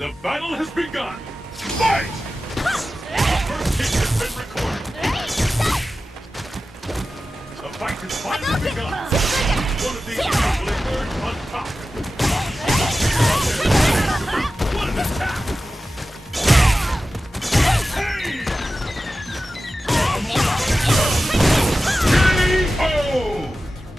The battle has begun! Fight! First kick has been recorded. The fight has finally begun.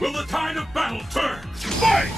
Will the tide of battle turn? Fight!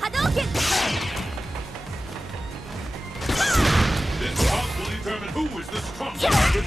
Hadouken! This bout will determine who is the strongest. The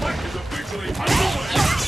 fight is officially underway.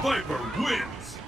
Viper wins!